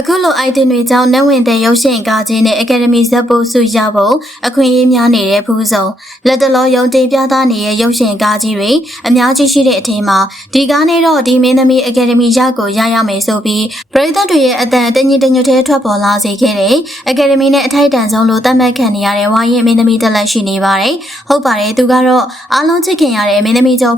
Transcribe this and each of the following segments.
အခုလို item တွေကြောင့်နတ်ဝင်တဲ့ရုပ်ရှင်ကားချင်းနဲ့ Academy ဇက်ပို့စုရဖို့အခွင့်အရေးများနေတဲ့ဖူးဆောင်လက်တလောရုံတင်ပြသနေတဲ့ရုပ်ရှင်ကားကြီးတွေအများကြီးရှိတဲ့အထင်မှာဒီကားနဲ့တော့ဒီမင်းသမီး Academy ရကိုရရမယ်ဆိုပြီးပရိသတ်တွေရဲ့အတန်တညီတညွတ်ထဲထွက်ပေါ်လာစေခဲ့တဲ့ Academy နဲ့အထိုက်တန်ဆုံးလို့သတ်မှတ်ခံနေရတဲ့ဝါရင်မင်းသမီးတစ်လက်ရှိနေပါတယ်ဟုတ်ပါတယ်သူကတော့အားလုံးချစ်ခင်ရတဲ့မင်းသမီးကျော်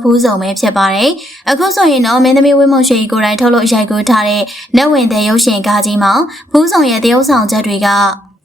ဖူးဆောင်ပဲဖြစ်ပါတယ်အခုဆိုရင်တော့မင်းသမီးဝင်းမုံရှိကိုယ်တိုင်ထုတ်လို့ရိုက်ကူးထားတဲ့နတ်ဝင်တဲ့ရုပ်ရှင်ကားကြီးမှာဖူးဆောင်ရဲ့တရုပ်ဆောင်ချက်တွေက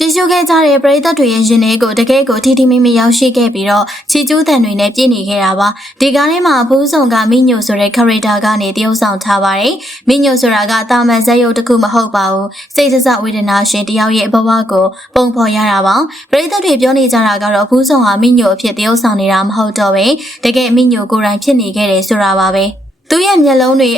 ကြည့်ရှုခဲ့ကြတဲ့ပရိသတ်တွေရဲ့ရင်ထဲကိုတကယ်ကိုထိထိမိမိရောက်ရှိခဲ့ပြီးတော့ချီကျူးတန်တွေနဲ့ပြည့်နေခဲ့တာပါဒီကားထဲမှာဖူးဆောင်ကမိညိုဆိုတဲ့ character ကနေတရုပ်ဆောင်ထားပါတယ်မိညိုဆိုတာကတာမန်ဇက်ရုပ်တစ်ခုမဟုတ်ပါဘူးစိတ်ဆဆဝေဒနာရှင်တယောက်ရဲ့ဘဝကိုပုံဖော်ရတာပါပရိသတ်တွေပြောနေကြတာကတော့ဖူးဆောင်ဟာမိညိုအဖြစ်တရုပ်ဆောင်နေတာမဟုတ်တော့ပဲတကယ်မိညိုကိုယ်တိုင်ဖြစ်နေခဲ့တယ်ဆိုတာပါပဲ သူ့ရဲ့မျက်လုံးတွေ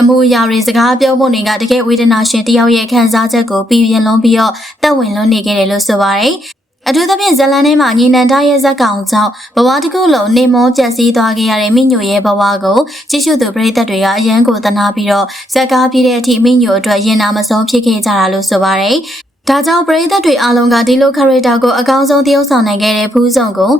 အမူအရာတွေစကားပြောဖို့တွေကတကယ်ဝေဒနာရှင်တယောက်ရဲ့ခံစားချက်ကိုပြီးပြင်းလုံးပြီးတော့တက်ဝင်လွန်နေခဲ့တယ်လို့ဆိုပါတယ်။အထူးသဖြင့်ဇလန်ထဲမှာညီနန်တာရဲ့ဇက်ကောင်ကြောင့်ဘဝတစ်ခုလုံးနေမောပြက်စီးသွားခဲ့ရတဲ့မိညိုရဲ့ဘဝကိုကြည့်ရှုသူပရိသတ်တွေကအရန်ကိုတနာပြီးတော့ဇက်ကားပြည့်တဲ့အထိမိညိုအတွက်ရင်နာမဆုံးဖြစ်ခဲ့ကြတာလို့ဆိုပါတယ်။ ဒါကြောင့်ပရိသတ်တွေအားလုံးကဒီလို character ကိုအကောင်းဆုံးသရုပ်ဆောင်နိုင်ခဲ့တဲ့ဖူးဆောင်ကို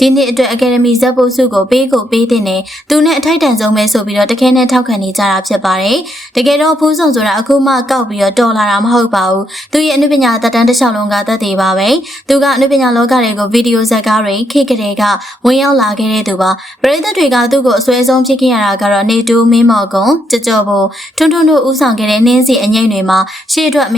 ဒီနှစ်အတွက် Academy ဇက်ပို့စုကိုပေးကိုပေးတဲ့နဲ့သူနဲ့အထိုက်တန်ဆုံးပဲဆိုပြီးတော့တခဲနဲ့ထောက်ခံနေကြတာဖြစ်ပါတယ်။တကယ်တော့ဖူးဆောင်ဆိုတာအခုမှကောက်ပြီးတော့တော်လာတာမဟုတ်ပါဘူး။သူရဲ့အနုပညာတက်တန်းတစ်လျှောက်လုံးကသက်သေးပါပဲ။သူကအနုပညာလောကတွေကိုဗီဒီယိုဇက်ကားတွေခေတ်ကလေးကဝင်ရောက်လာခဲ့တဲ့သူပါ။ပရိသတ်တွေကသူ့ကိုအစွဲဆုံးဖြစ်ခဲ့ရတာကတော့နေတူမင်းမော်ကွန်ကြကြော်ဖို့ထွန်းထွန်းတို့ဦးဆောင်ခဲ့တဲ့နှင်းစီအငိမ့်တွေမှာရှေ့အတွက်မ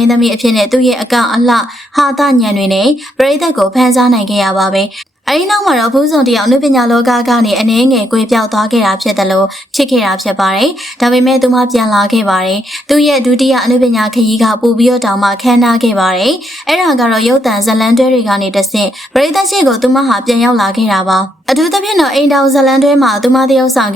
င်းသမီးအဖြစ်နဲ့သူ့ရဲ့အကောင်အလှဟာသညံတွေနဲ့ပရိသတ်ကိုဖန်ဆားနိုင်ခဲ့ရပါပဲအဲဒီနောက်မှာတော့ဘူးစုံတယောက်အနုပညာလောကကနေအနေငယ်ကွေပြောက်သွားခဲ့တာဖြစ်တယ်လို့ဖြစ်ခဲ့တာဖြစ်ပါတယ်။ဒါပေမဲ့သူမပြန်လာခဲ့ပါတယ်။သူရဲ့ဒုတိယအနုပညာခရီးကပို့ပြီးတော့တောင်မှခမ်းနားခဲ့ပါတယ်။အဲ့ဒါကတော့ရုပ်တံဇလန်တွဲတွေကနေတဆင့်ပရိသတ်ရှိကိုသူမဟာပြန်ရောက်လာခဲ့တာပါ။အထူးသဖြင့်တော့အိမ်တောင်ဇလန်တွဲမှာသူမတယောက်ဆောင်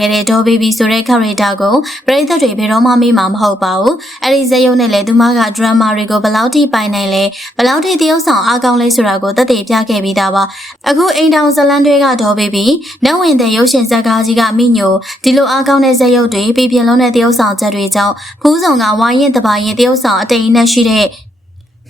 ခဲ့တဲ့ဒေါ်ဘေဘီဆိုတဲ့ character ကိုပရိသတ်တွေဘယ်တော့မှမေ့မှာမဟုတ်ပါဘူး။အဲ့ဒီဇက်ရုပ်နဲ့လည်းသူမက drama တွေကိုဘယ်လောက်ထိပိုင်နိုင်လဲဘယ်လောက်ထိတယောက်ဆောင်အားကောင်းလဲဆိုတာကိုသက်သေပြခဲ့ပြီးသားပါ။အခုအိမ်တောင်ဇလန်တွဲကဒေါ်ဘေဘီနတ်ဝင်တဲ့ရုပ်ရှင်ဇာတ်ကားကြီးကမိညိုဒီလိုအားကောင်းတဲ့ဇက်ရုပ်တွေပြည်ပြင်းလုံးတဲ့တယောက်ဆောင်ချက်တွေကြောင့်ဖူးဆောင်ကဝိုင်းရင်တပါရင်တယောက်ဆောင်အတိမ်နဲ့ရှိတဲ့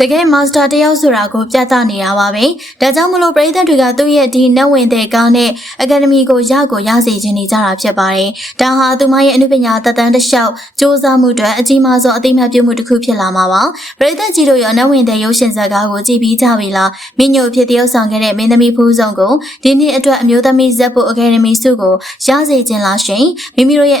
တကယ်မာစတာတယောက်ဆိုတာကိုပြသနေတာပါပဲ။ဒါကြောင့်မလို့ပရိသတ်တွေကသူ့ရဲ့ဒီနတ်ဝင်တဲ့ကားနဲ့အကယ်ဒမီကိုရကိုရစေချင်နေကြတာဖြစ်ပါတယ်။ဒါဟာသူမရဲ့အနုပညာသက်တမ်းတစ်လျှောက်စူးစမ်းမှုအတွက်အကြီးမားဆုံးအသိမှတ်ပြုမှုတစ်ခုဖြစ်လာမှာပါ။ပရိသတ်ကြီးတို့ရောနတ်ဝင်တဲ့ရုပ်ရှင်ဇာတ်ကားကိုကြည့်ပြီးကြပြီလား။မိညိုဖြစ်တယောက်ဆောင်ခဲ့တဲ့မင်းသမီးဖူးဆောင်ကိုဒီနေ့အတွက်အမျိုးသမီးဇက်ဖို့အကယ်ဒမီစုကိုရစေချင်လားရှင်။မိမိတို့ရဲ့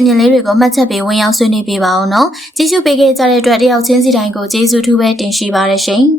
အမြင်လေးတွေကိုမှတ်ချက်ပေးဝင်ရောက်ဆွေးနွေးပေးပါအောင်နော်။ကြည့်ရှုပေးခဲ့ကြတဲ့အတွက်တယောက်ချင်းစီတိုင်းကိုကျေးဇူးထူးပဲတင်ရှိပါရရှင်။